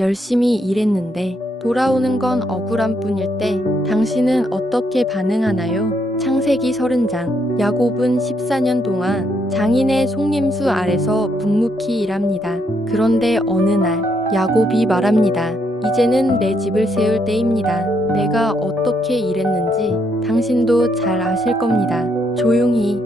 열심히 일했는데 돌아오는 건 억울한 뿐일 때 당신은 어떻게 반응하나요? 창세기 30장 야곱은 14년 동안 장인의 속림수 아래서 묵묵히 일합니다. 그런데 어느 날 야곱이 말합니다. 이제는 내 집을 세울 때입니다. 내가 어떻게 일했는지 당신도 잘 아실 겁니다. 조용히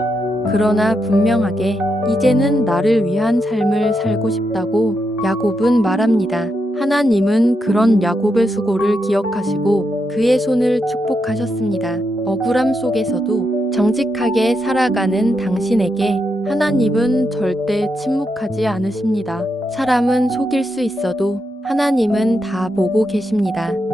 그러나 분명하게 이제는 나를 위한 삶을 살고 싶다고 야곱은 말합니다. 하나님은 그런 야곱의 수고를 기억하시고 그의 손을 축복하셨습니다. 억울함 속에서도 정직하게 살아가는 당신에게 하나님은 절대 침묵하지 않으십니다. 사람은 속일 수 있어도 하나님은 다 보고 계십니다.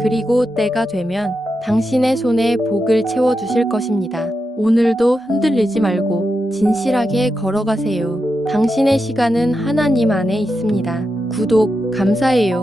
그리고 때가 되면 당신의 손에 복을 채워주실 것입니다. 오늘도 흔들리지 말고 진실하게 걸어가세요. 당신의 시간은 하나님 안에 있습니다. 구독 감사해요.